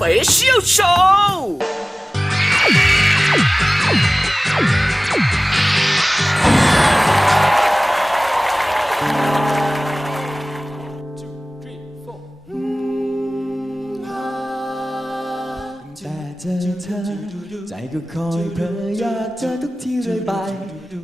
Special Show แต่เจอเธอ ใจก็คอยเพ้ออยากเจอทุกที่เรื่อยไป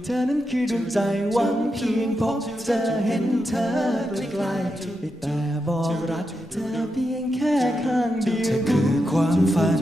เธอนั้นคือดวงใจหวังเพียงพบเจอเห็นเธอไกลๆได้แต่บอกรักเธอเพียงแค่ข้างเดียว ความฝัน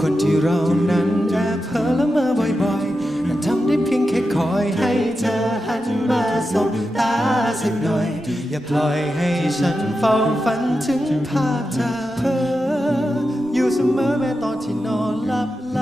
คนที่เรานั้นแอบเพ้อละเมอบ่อยๆแต่ทำได้เพียงแค่คอยให้เธอหันมาสบตาสักหน่อย อย่าปล่อยให้ฉันเฝ้าฝันถึงภาพเธอเพ้ออยู่เสมอแม้ตอนที่นอนหลับไหล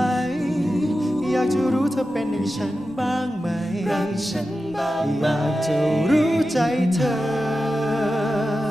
อยากจะรู้เธอเป็นอย่างฉันบ้างไหมรักฉันบ้างอยากจะรู้ใจเธอ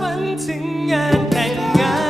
ฝันถึงงานแต่งงาน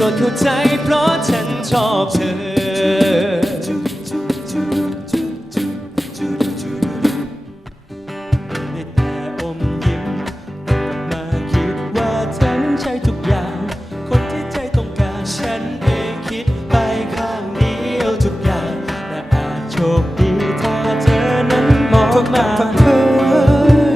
โปรดเข้าใจเพราะฉันชอบเธอ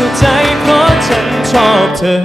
เข้าใจเพราะฉันชอบเธอ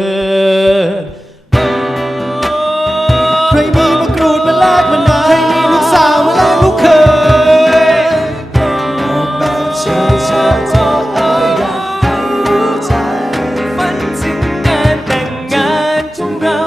ใครมีมะกรูดมาแลกมะนาใครมีลูกสาวมาแลกลูกเคยบอกแบบเชื่อชาเธอเอ้ยอยากให้รู้ใจ ฝันถึงงานแต่งงานของเรา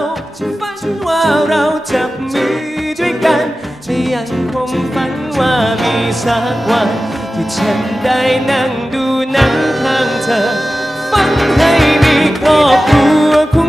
ฝันว่าเราจับมือด้วยกันแต่ยังคงฝันว่ามีสักวันที่ฉันได้นั่งดูหนังข้างเธอ ฝันให้มีครอบครัวของ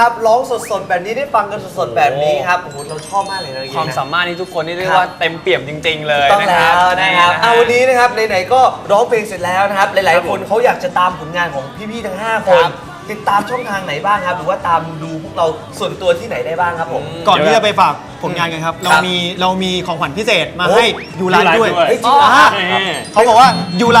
นะครับร้องสดๆแบบนี้ได้ฟังกันสดๆแบบนี้ครับโอ้โหเราชอบมากเลยนะความนะสามารถนี่ทุกคนนี่เรียกครับว่าเต็มเปี่ยมจริง ๆ เลยต้องนะคแล้รับวนะครับะเอาวันนี้นะครับไหนๆก็ร้องเพลงเสร็จแล้วนะครับหลายครับๆคนเขาอยากจะตามผลงานของพี่ๆทั้ง5คนครับติดตามช่องทางไหนบ้างครับ หรือว่าตามดูพวกเราส่วนตัวที่ไหนได้บ้างครับผม ก่อนที่จะไปฝากผลงานกันครับ เรามีเรามีของขวัญพิเศษมาโอ้ให้ยูไลฟ์ด้วย เฮ้ยจริงเหรออ่านี่ เขาบอกว่ายูไล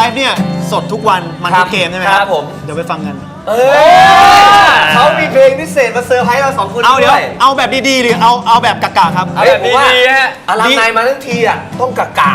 ฟ์เนี่ย สดทุกวันมันครัทุบกเกมใช่ไหมคครัรับบผม เดี๋ยวไปฟังกัน เอ้ยเขามีเพลงพิเศษมาเซอร์ไพรส์เราสองคนเอาเดี๋ยวด้วยเอาแบบดีๆ หรือเอาเอาแบบกากๆครับ เอาแบบดีๆฮะอลามนายมาทั้งทีอะต้องกากา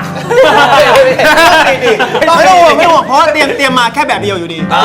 ดีๆไม่ต้องห่วงไม่ต้องห่วงเพราะเตรียมเตรียมมาแค่แบบเดียวอยู่ดีอ่า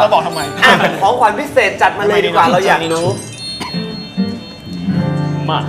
เราบอกทำไมอะของขวัญพิเศษจัดมาเลยดีกว่าเราอยากรู้มา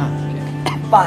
ไป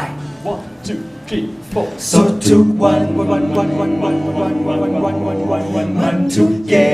สดทุกวันวันวันวันวันวันวันวันวันวันวันวันมันทุกเกม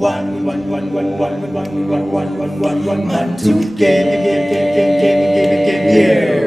one, one, one, one, one, one, one, one, one, one, one, one, one, two, game, game, game, game, game, game, game, game,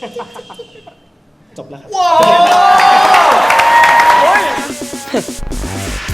Ha ha ha. จบแล้วครับ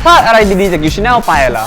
พลาดอะไรดีๆจากยูช n แนลไปเหรอ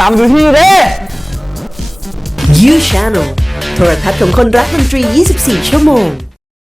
ตามดูที่นี่เด้ You Channel โทรทัศน์ของคนรักดนตรี 24 ชั่วโมง